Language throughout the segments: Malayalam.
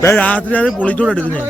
ആൾ രാത്രി അത് പൊളിച്ചോടെ എടുക്കുന്നേ.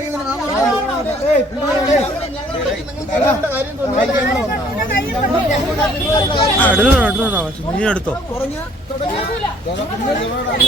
ആ എടുത്തോ എടുത്തോ പക്ഷെ നീ എടുത്തോ.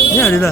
നീ അടിയില്ല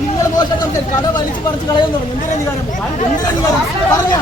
നിങ്ങൾ മോശം സംസാരിക്കും കട വലിച്ചു പറിച്ച് തുടങ്ങി എന്തിനാ നികാരം എന്തിനാ നികാരം പറഞ്ഞ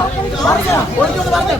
പറഞ്ഞ ഒഴിച്ചോട് പറഞ്ഞ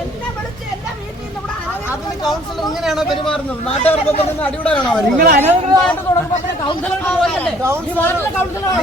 എന്നെ വിളിച്ച് എന്റെ വീട്ടിൽ നിന്ന് ഇവിടെ അനവധി അതിന് കൗൺസിലർ ഇങ്ങനെയാണോ പെരുമാറുന്നത്? നാട്ടുകാർക്കൊപ്പം നിന്ന് അടിവിടാനാണോ നിങ്ങൾ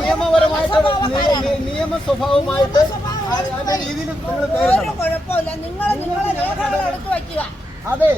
നിയമപരമായിട്ട് നിയമ സ്വഭാവമായിട്ട് അതിന്റെ രീതിയിൽ നിങ്ങൾ അതെ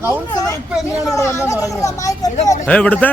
കൗൺസിലർ ഇപ്പൊ എന്തിനാണ് ഇവിടെ വന്നെന്ന് ഇവിടുത്തെ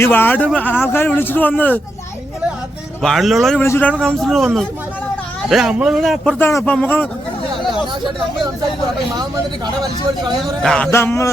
ഈ വാർഡ് ആൾക്കാർ വിളിച്ചിട്ട് വന്നത്. വാർഡിലുള്ളവർ വിളിച്ചിട്ടാണ് കൗൺസിലർ വന്നത്. ഏ നമ്മളിവിടെ അപ്പുറത്താണ്. അപ്പൊ നമുക്ക് അത് നമ്മൾ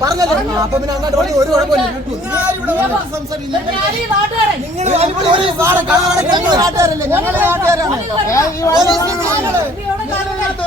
പറഞ്ഞല്ലോ അപ്പൊ പിന്നെ അങ്ങോട്ട് ഒരു കുഴപ്പമില്ല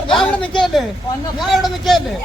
ഞാൻ ഇവിടെ നിൽക്കല്ലേ ഞാൻ ഇവിടെ നിൽക്കല്ലേ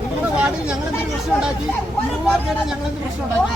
നിങ്ങളുടെ വാർഡിൽ ഞങ്ങൾ എന്തെങ്കിലും പ്രശ്നം ഉണ്ടാക്കി? യുവാർക്കെതിരെ ഞങ്ങൾ എന്ത് പ്രശ്നം ഉണ്ടാക്കി.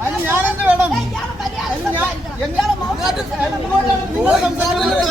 അതിന് ഞാൻ എന്ത് വേണം? അതിന് ഞാൻ നിങ്ങൾ സംസാരിക്കുന്നത്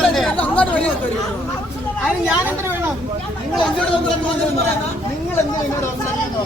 അതിന് ഞാൻ എന്തിനു വേണം? നിങ്ങൾ എന്തിനോട് സംസാരിക്കുന്നു നിങ്ങൾ എന്തിനോട് സംസാരിക്കുന്നു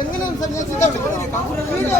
എങ്ങനെ സംസാരിച്ചു ചിന്ത വീഡിയോ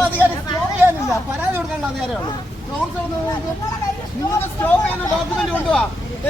അധികാരം പരാതി കൊടുക്കാനുള്ള അധികാരമുള്ളൂ കൗൺസിൽ നിങ്ങൾ സ്റ്റോപ്പ് ചെയ്യുന്ന ഡോക്യുമെന്റ് കൊണ്ടുപോവാ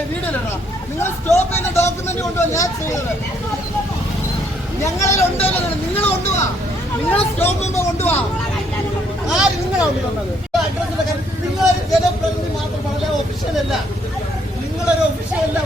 വീടില്ലടാ. നിങ്ങൾ സ്റ്റോപ്പ് ചെയ്യുന്ന ഡോക്യുമെന്റ് കൊണ്ടുപോവാ ഞാൻ ചെയ്യുന്നത് ഞങ്ങളിൽ ഉണ്ടല്ലോ നിങ്ങൾ കൊണ്ടുപോവാ നിങ്ങൾ സ്റ്റോപ്പ് ചെയ്യുമ്പോ കൊണ്ടുപോവാ ആര് നിങ്ങളാണ് കൊണ്ടുവന്നത്? അഡ്രസ്സിന്റെ കാര്യം നിങ്ങൾ ജനപ്രതിനിധി മാത്രമല്ല ഒഫീഷ്യൽ അല്ല. നിങ്ങളൊരു ഒഫീഷ്യൽ അല്ല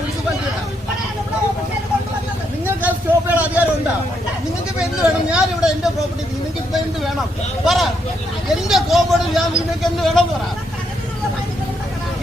നിങ്ങൾക്ക് അത് സ്റ്റോപ്പ് ചെയ്യാൻ അധികാരം ഉണ്ടോ നിങ്ങൾക്ക് ഇപ്പൊ എന്ത് വേണം? ഞാൻ ഇവിടെ എന്റെ പ്രോപ്പർട്ടി നിങ്ങൾക്ക് ഇപ്പൊ എന്ത് വേണം? പറ. എന്റെ കോമ്പൗണ്ടിൽ ഞാൻ നിങ്ങൾക്ക് എന്ത് വേണം പറ.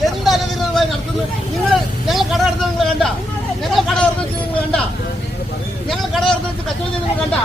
എന്ത് അനധികൃതമായി നടത്തുന്നത് നിങ്ങൾ ഞങ്ങൾ കട നടത്തുന്നത് നിങ്ങൾ കണ്ട. ഞങ്ങൾ കട നടത്തുന്നത് നിങ്ങൾ കണ്ട. ഞങ്ങൾ കട നടത്തുന്നത് കച്ചവടം നിങ്ങൾ കണ്ട.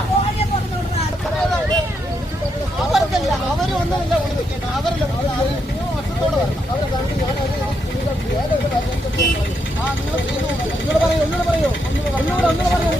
അവർക്കല്ല അവർ ഒന്നുമില്ല അവരല്ല വർഷത്തോടെ വരണം. അവരെ ഞാനത് ആ നിങ്ങൾ ചെയ്തു ഒന്നുകൂടെ പറയൂ ഒന്നുകൂടെ പറയൂ. ഒന്നുകൂടെ ഒന്നുകൂടെ പറയൂ.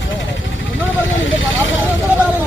ഒന്നുകൂടെ പറയൂ ഒന്നുകൂടെ പറയൂ.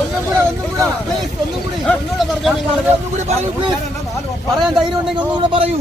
ഒന്നും കൂടെ ഒന്നും കൂടെ പ്ലീസ് ഒന്നും കൂടി ഒന്നുകൂടെ പറഞ്ഞോ ഒന്നും കൂടി പറയൂ പ്ലീസ് പറയാൻ ധൈര്യം ഉണ്ടെങ്കിൽ ഒന്നുകൂടെ പറയൂ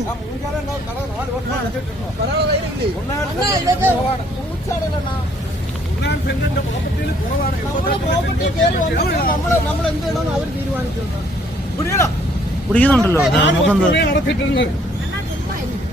കുടിക്കുന്നുണ്ടല്ലോ നമുക്കെന്ത്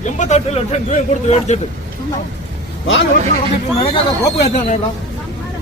എൺപത്തെട്ട് ലക്ഷം രൂപയും കൊടുത്ത് മേടിച്ചിട്ട് നാല് വർഷം നടത്തിയിട്ട് നിനക്കൊക്കെ കോപ്പ് കയറ്റാണ് ഇവിടെ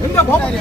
എന്റെ പ്രോപ്പർട്ടി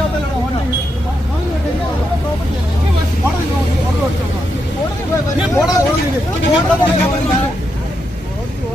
നീ പോടാ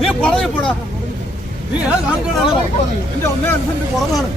നീ പുറകെ പോടാ നീ ഏത് ആൾക്കാരാണ് എന്റെ ഒന്നേ അനുസരിച്ച് കുറവാണ്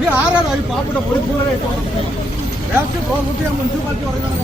നീ ആരാണ് ഈ പാവപ്പെട്ട പൊടിപ്പുള്ളവരെ രാഷ്ട്രീയ പ്രോപ്പർട്ടി മുനിസിപ്പാലിറ്റി പറയുന്നത്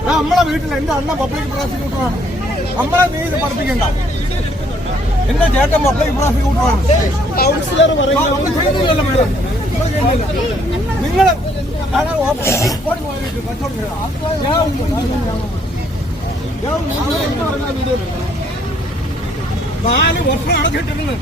ഞാൻ നമ്മളെ വീട്ടിൽ എന്റെ അണ്ണ പബ്ലിക് പ്രോസിക്യൂട്ടറാണ് നമ്മളെ നീ ഇത് പഠിപ്പിക്കണ്ട. എന്റെ ചേട്ടൻ പബ്ലിക് പ്രോസിക്യൂട്ടറാണ് കൗൺസിലർ പറയുന്നത് ഒന്നും ചെയ്യുന്നില്ലല്ലോ മേഡം നാല് വർഷം അടച്ചിട്ടിരുന്നു.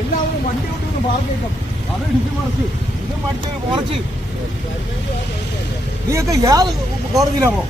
എല്ലാവരും വണ്ടി കൊണ്ടു പാർക്ക് ചെയ്യും അത് ഇടിച്ചു മറിച്ച് ഇത് മടിച്ച് മറിച്ച് നീയൊക്കെ ഏത് കോടതിയിലാണോ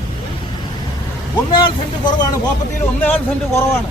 ഒന്നേകാൽ സെന്റ് കുറവാണ്. പ്രോപ്പർട്ടിയിൽ ഒന്നേകാൽ സെന്റ് കുറവാണ്.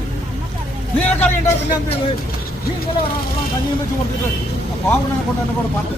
നിനക്കറിയണ്ട പിന്നെ എന്ത്? നീ ഇന്നലെ കഞ്ഞിയും വെച്ച് കൊടുത്തിട്ട് ആ പാവണനെ കൊണ്ട് എന്നെ കൂടെ പറഞ്ഞു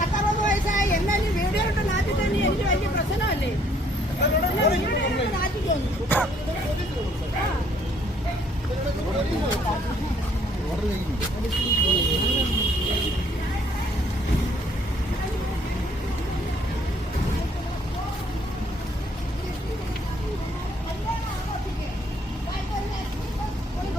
പത്തറുപത് വയസ്സായി നീ വീഡിയോയിലൊക്കെ നാട്ടിൽ തന്നെ വലിയ പ്രശ്നമല്ലേ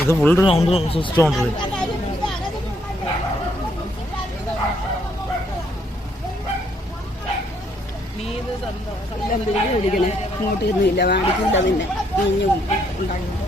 ഇത് ഫുൾ റൗണ്ട് സിസ്റ്റം ഇങ്ങോട്ട് ഇരുന്നില്ല. വാടിക്കില്ല പിന്നെ. ഇഞ്ഞും ഉണ്ടാവും.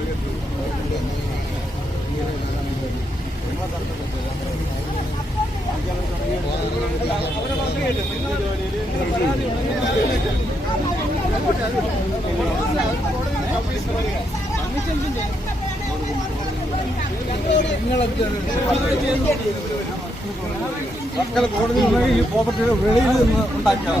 മക്കൾ കോടതി ഈ പ്രോപ്പർട്ടിയുടെ വെളിയിൽ നിന്ന് ഉണ്ടാക്കിയാൽ.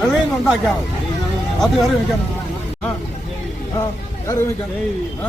വെളിയിൽ നിന്ന് ഉണ്ടാക്കിയാൽ മതി അത് കയറി വയ്ക്കാൻ ആ കയറി വെക്കണം ആ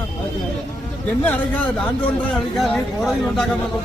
എന്നെ അറിയിക്കാതെ ലാൻഡ് ഓണറെ അറിയിക്കാതെ നീ കോടതി ഉണ്ടാക്കാൻ പറഞ്ഞു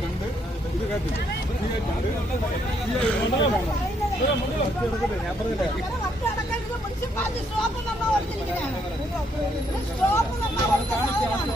കണ്ട് ഇത് കേട്ടു ഞാൻ പറഞ്ഞില്ലേ മുനിസിപ്പാലിറ്റി സ്റ്റോപ്പ് നമ്മ കൊടുത്തിരിക്കുന്നതാണ് സ്റ്റോപ്പ് നമ്മ കൊടുത്ത സാധനമാണ്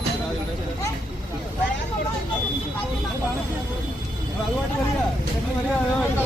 അതുമായിട്ട് വരിക എന്ന് വരിക അതുമായിട്ട്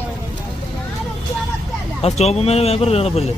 ഞാൻ ഉദ്യോഗസ്ഥയല്ല ആ സ്റ്റോപ്പ് മേലെ പേപ്പർ കിടപ്പില്ലേ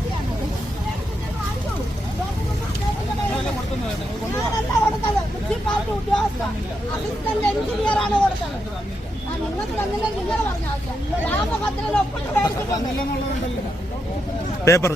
പേപ്പർ.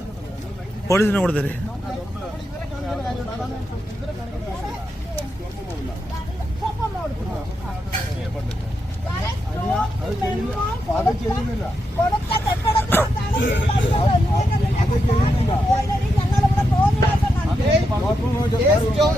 പോലീസിനെ കൊടുത്തരേ. അത് ചെയ്യുന്നില്ല.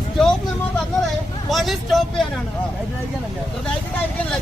സ്റ്റോപ്പ് മെമ്മോ തന്നത് വഴി സ്റ്റോപ്പ് ചെയ്യാനാണ്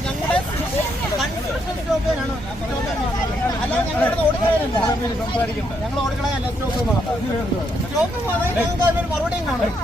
ഞങ്ങളുടെ കൺസ്ട്രക്ഷൻ സ്റ്റോപ്പ് ചെയ്യാനാണ് അല്ലാതെ ഞങ്ങളുടെ ഓടിക്കളയല്ല ഞങ്ങൾ ഓടിക്കളയല്ല സ്റ്റോപ്പ് സ്റ്റോപ്പ് ഞങ്ങൾക്ക് അതിനൊരു മറുപടിയും കാണും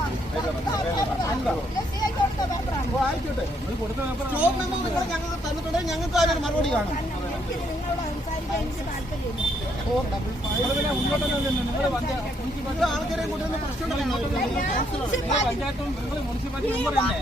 സ്റ്റോപ്പ് മെമ്മോ നിങ്ങൾ ഞങ്ങൾക്ക് തന്നിട്ടുണ്ടെങ്കിൽ ഞങ്ങൾക്ക് അതിനൊരു മറുപടി കാണും.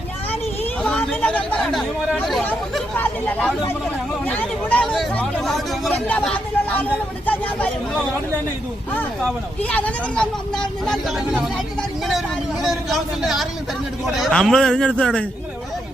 ഞാൻ ഈ. ഞാൻ വരും ഈ നമ്മൾ തിരഞ്ഞെടുത്തവിടെ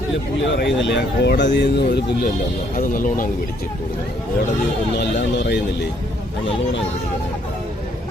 ഇല്ല പുള്ളി പറയുന്നില്ലേ ആ കോടതിയിൽ നിന്ന് ഒരു പുല്ലല്ല ഒന്ന് അത് നല്ലോണം അങ്ങ് പിടിച്ചിട്ട്. കൊടുക്കണം കോടതി ഒന്നും അല്ല എന്ന് പറയുന്നില്ലേ അത് നല്ലോണം അങ്ങ് പിടിക്കണം.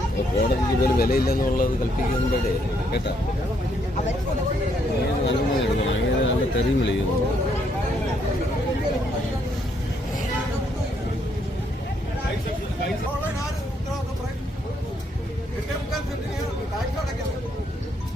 അപ്പോൾ കോടതിക്ക് പോലും വിലയില്ലെന്നുള്ളത് കൽപ്പിക്കുമ്പോഴേ കേട്ടാ? നല്ലോണം നല്ല തെറി വിളിക്കുന്നു.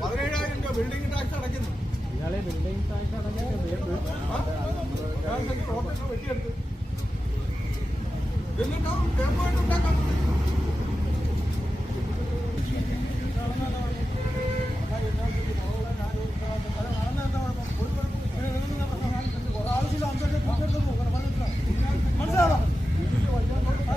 പതിനേഴായിരം രൂപ ബിൽഡിംഗ് ടാക്സ് അടയ്ക്കുന്നു. ടോട്ടൽ വെട്ടിയെടുത്ത് എന്നിട്ടോ പേപ്പർ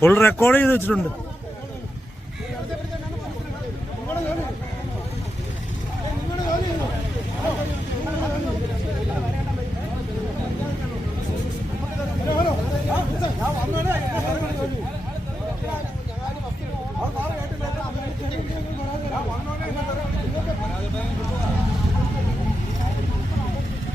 ഫുൾ റെക്കോർഡ് ചെയ്ത് വെച്ചിട്ടുണ്ട്.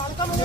അതിന്